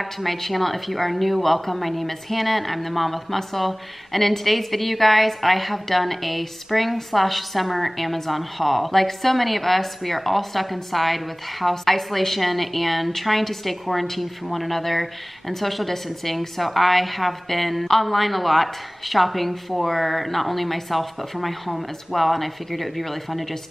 back to my channel. If you are new, welcome. My name is Hannah and I'm the mom with muscle. And in today's video, guys, I have done a spring slash summer Amazon haul. Like so many of us, we are all stuck inside with house isolation and trying to stay quarantined from one another and social distancing. So I have been online a lot shopping for not only myself, but for my home as well. And I figured it would be really fun to just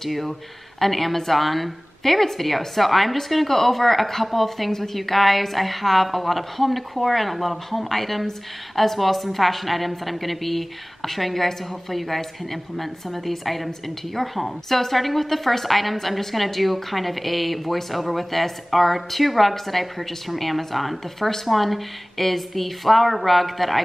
do an Amazon favorites video. So I'm just gonna go over a couple of things with you guys. I have a lot of home decor and a lot of home items, as well as some fashion items that I'm gonna be showing you guys. So hopefully you guys can implement some of these items into your home. So starting with the first items, I'm just gonna do kind of a voiceover with this, are two rugs that I purchased from Amazon. The first one is the flower rug that I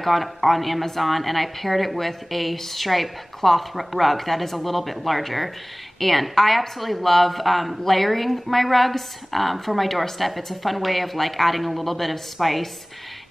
got on Amazon and I paired it with a stripe cloth rug that is a little bit larger. And I absolutely love um, layering my rugs um, for my doorstep. It's a fun way of like adding a little bit of spice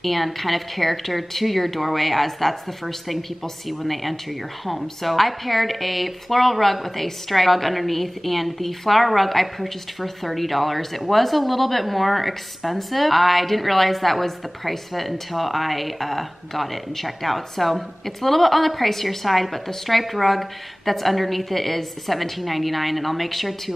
and kind of character to your doorway as that's the first thing people see when they enter your home. So I paired a floral rug with a stripe rug underneath and the flower rug I purchased for $30. It was a little bit more expensive. I didn't realize that was the price of it until I uh, got it and checked out. So it's a little bit on the pricier side, but the striped rug that's underneath it is $17.99 and I'll make sure to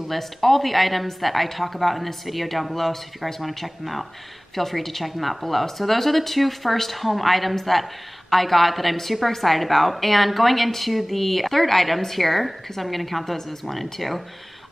list all the items that I talk about in this video down below so if you guys wanna check them out feel free to check them out below. So those are the two first home items that I got that I'm super excited about. And going into the third items here, because I'm gonna count those as one and two,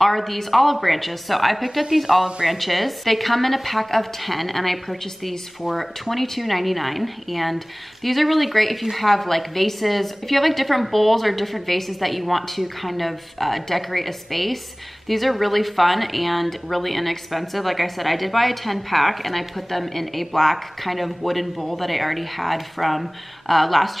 are these olive branches. So I picked up these olive branches. They come in a pack of 10 and I purchased these for $22.99. And these are really great if you have like vases, if you have like different bowls or different vases that you want to kind of uh, decorate a space. These are really fun and really inexpensive. Like I said, I did buy a 10 pack and I put them in a black kind of wooden bowl that I already had from uh, last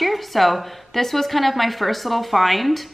year. So this was kind of my first little find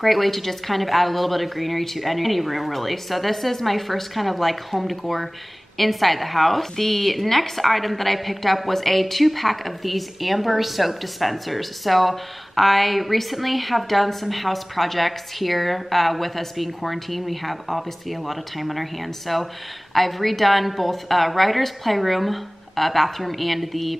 great way to just kind of add a little bit of greenery to any, room really. So this is my first kind of like home decor inside the house. The next item that I picked up was a two pack of these amber soap dispensers. So I recently have done some house projects here uh, with us being quarantined. We have obviously a lot of time on our hands. So I've redone both uh, Ryder's Playroom uh, bathroom and the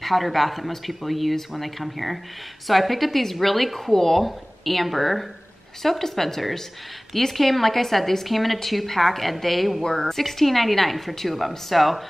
powder bath that most people use when they come here. So I picked up these really cool amber soap dispensers. These came, like I said, these came in a two pack and they were $16.99 for two of them. So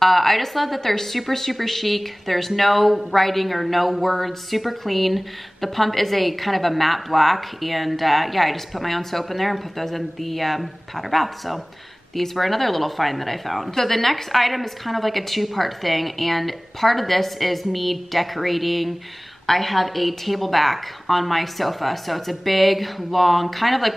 uh, I just love that they're super, super chic. There's no writing or no words, super clean. The pump is a kind of a matte black and uh, yeah, I just put my own soap in there and put those in the um, powder bath. So these were another little find that I found. So the next item is kind of like a two part thing and part of this is me decorating I have a table back on my sofa. So it's a big, long, kind of like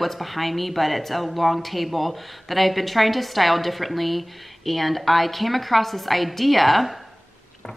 what's behind me, but it's a long table that I've been trying to style differently. And I came across this idea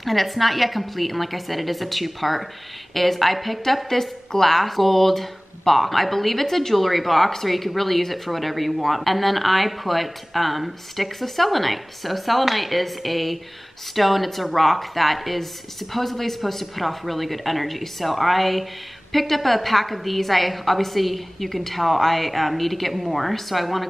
and it's not yet complete. And like I said, it is a two part, is I picked up this glass gold box. I believe it's a jewelry box or you could really use it for whatever you want. And then I put um, sticks of selenite. So selenite is a stone, it's a rock that is supposedly supposed to put off really good energy. So I picked up a pack of these. I obviously, you can tell I um, need to get more. So I wanna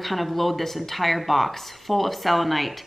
kind of load this entire box full of selenite.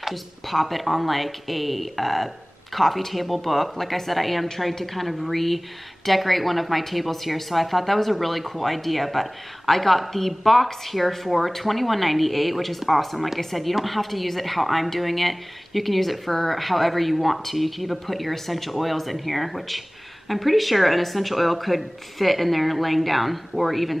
Just pop it on like a uh, coffee table book. Like I said, I am trying to kind of redecorate one of my tables here. So I thought that was a really cool idea. But I got the box here for $21.98, which is awesome. Like I said, you don't have to use it how I'm doing it. You can use it for however you want to. You can even put your essential oils in here, which I'm pretty sure an essential oil could fit in there laying down or even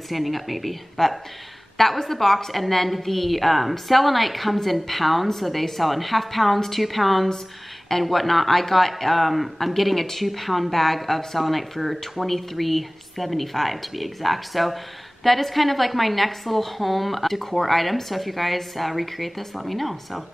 standing up maybe. But that was the box and then the um, selenite comes in pounds so they sell in half pounds two pounds and whatnot. I got, um, I'm getting a two pound bag of selenite for $23.75 to be exact. So that is kind of like my next little home decor item. So if you guys uh, recreate this, let me know. So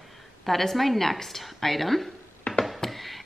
that is my next item.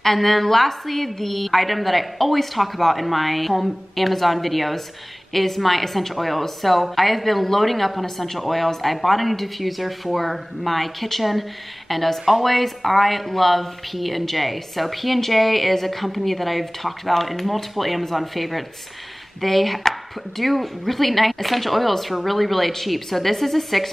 And then lastly, the item that I always talk about in my home Amazon videos is my essential oils. So I have been loading up on essential oils. I bought a new diffuser for my kitchen. And as always, I love P&J. So P&J is a company that I've talked about in multiple Amazon favorites. They do really nice essential oils for really, really cheap. So this is a six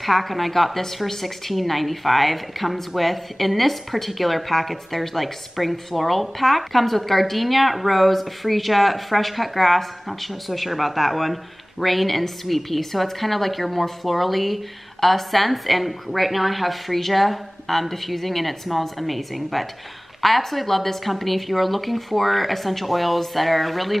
pack and I got this for $16.95. It comes with, in this particular pack, it's there's like spring floral pack. Comes with gardenia, rose, freesia, fresh cut grass, not so sure about that one, rain and sweet pea. So it's kind of like your more florally uh, scents. And right now I have freesia um, diffusing and it smells amazing. But I absolutely love this company. If you are looking for essential oils that are really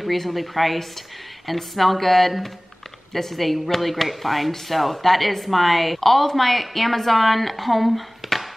reasonably priced and smell good, this is a really great find. So that is my all of my Amazon home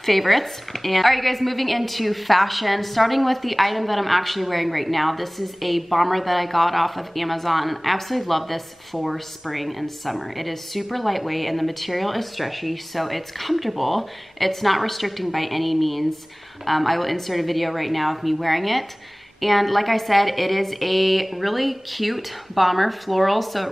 favorites. And all right, guys, moving into fashion, starting with the item that I'm actually wearing right now. This is a bomber that I got off of Amazon. I absolutely love this for spring and summer. It is super lightweight and the material is stretchy, so it's comfortable. It's not restricting by any means. Um, I will insert a video right now of me wearing it. And like I said, it is a really cute bomber floral, so it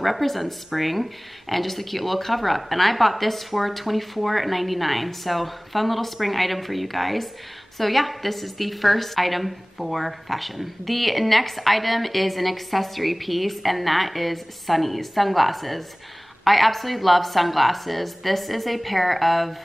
represents spring and just a cute little cover up. And I bought this for $24.99, so fun little spring item for you guys. So yeah, this is the first item for fashion. The next item is an accessory piece and that is sunnies, sunglasses. I absolutely love sunglasses. This is a pair of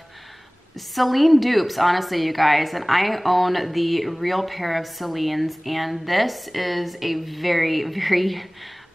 Celine dupes, honestly, you guys, and I own the real pair of Celine's, and this is a very, very,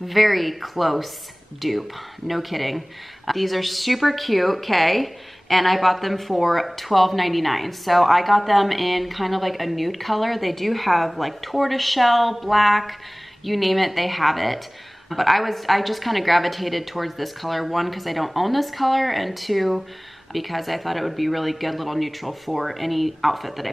very close dupe. No kidding. Uh, these are super cute, okay? And I bought them for $12.99. So I got them in kind of like a nude color. They do have like tortoiseshell, black, you name it, they have it. But I was, I just kind of gravitated towards this color. One, because I don't own this color, and two, because I thought it would be really good little neutral for any outfit that I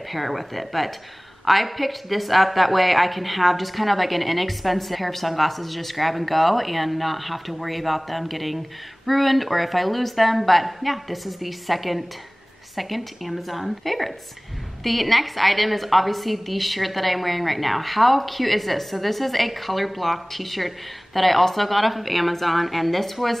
pair with it. But I picked this up that way I can have just kind of like an inexpensive pair of sunglasses to just grab and go and not have to worry about them getting ruined or if I lose them. But yeah, this is the second, second Amazon favorites. The next item is obviously the shirt that I'm wearing right now. How cute is this? So this is a color block t-shirt that I also got off of Amazon and this was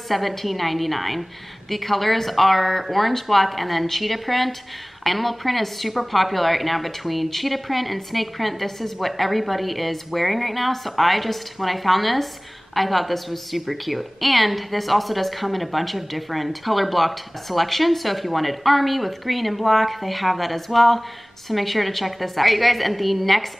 $17.99. The colors are orange, black, and then cheetah print. Animal print is super popular right now between cheetah print and snake print. This is what everybody is wearing right now. So I just, when I found this, I thought this was super cute. And this also does come in a bunch of different color blocked selections. So if you wanted army with green and black, they have that as well. So make sure to check this out. All right, you guys, and the next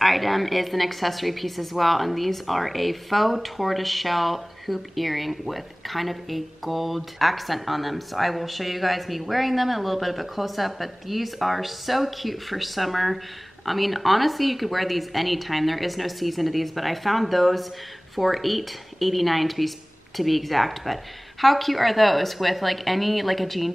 item is an accessory piece as well. And these are a faux tortoiseshell hoop earring with kind of a gold accent on them. So I will show you guys me wearing them in a little bit of a close-up, but these are so cute for summer. I mean, honestly, you could wear these anytime. There is no season to these, but I found those for $8.89 to be to be exact, but how cute are those with like any, like a jean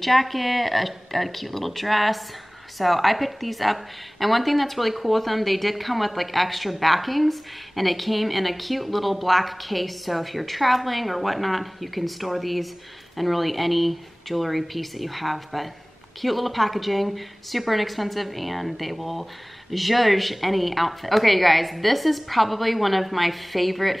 jacket, a, a cute little dress, so I picked these up. And one thing that's really cool with them, they did come with like extra backings and it came in a cute little black case. So if you're traveling or whatnot, you can store these and really any jewelry piece that you have. But cute little packaging, super inexpensive, and they will judge any outfit. Okay, you guys, this is probably one of my favorite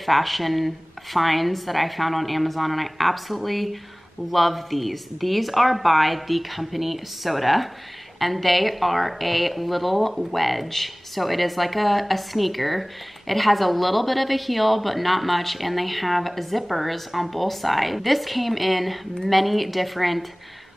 fashion finds that I found on Amazon, and I absolutely love these. These are by the company Soda and they are a little wedge. So it is like a, a, sneaker. It has a little bit of a heel, but not much, and they have zippers on both sides. This came in many different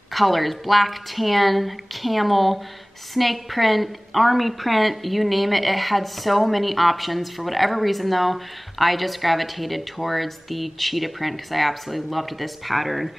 colors, black, tan, camel, snake print, army print, you name it. It had so many options. For whatever reason though, I just gravitated towards the cheetah print because I absolutely loved this pattern.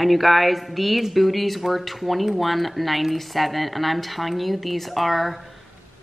And you guys, these booties were $21.97 and I'm telling you, these are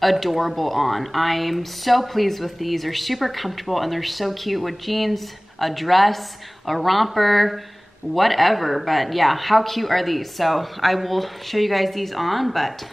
adorable on. I'm so pleased with these. They're super comfortable and they're so cute with jeans, a dress, a romper, whatever. But yeah, how cute are these? So I will show you guys these on, but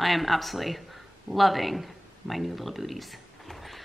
I am absolutely loving my new little booties.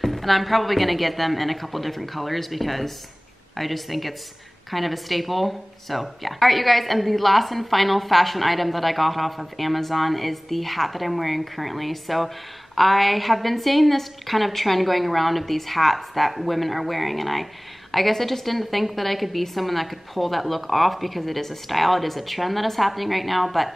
And I'm probably gonna get them in a couple different colors because I just think it's kind of a staple. So yeah. All right, you guys, and the last and final fashion item that I got off of Amazon is the hat that I'm wearing currently. So I have been seeing this kind of trend going around of these hats that women are wearing and I I guess I just didn't think that I could be someone that could pull that look off because it is a style, it is a trend that is happening right now. But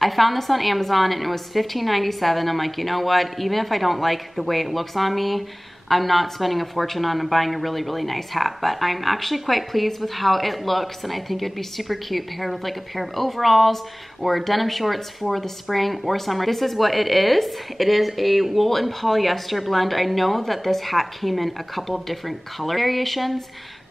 I found this on Amazon and it was $15.97. I'm like, you know what? Even if I don't like the way it looks on me, I'm not spending a fortune on buying a really, really nice hat, but I'm actually quite pleased with how it looks and I think it'd be super cute paired with like a pair of overalls or denim shorts for the spring or summer. This is what it is. It is a wool and polyester blend. I know that this hat came in a couple of different color variations. I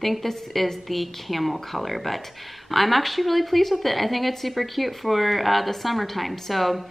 think this is the camel color, but I'm actually really pleased with it. I think it's super cute for uh, the summertime. So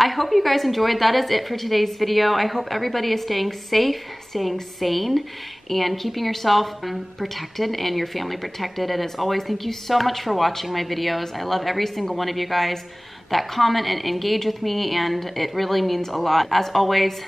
I hope you guys enjoyed. That is it for today's video. I hope everybody is staying safe, staying sane, and keeping yourself um, protected and your family protected. And as always, thank you so much for watching my videos. I love every single one of you guys that comment and engage with me, and it really means a lot. As always,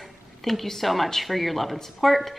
thank you so much for your love and support,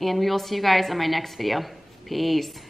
and we will see you guys in my next video. Peace.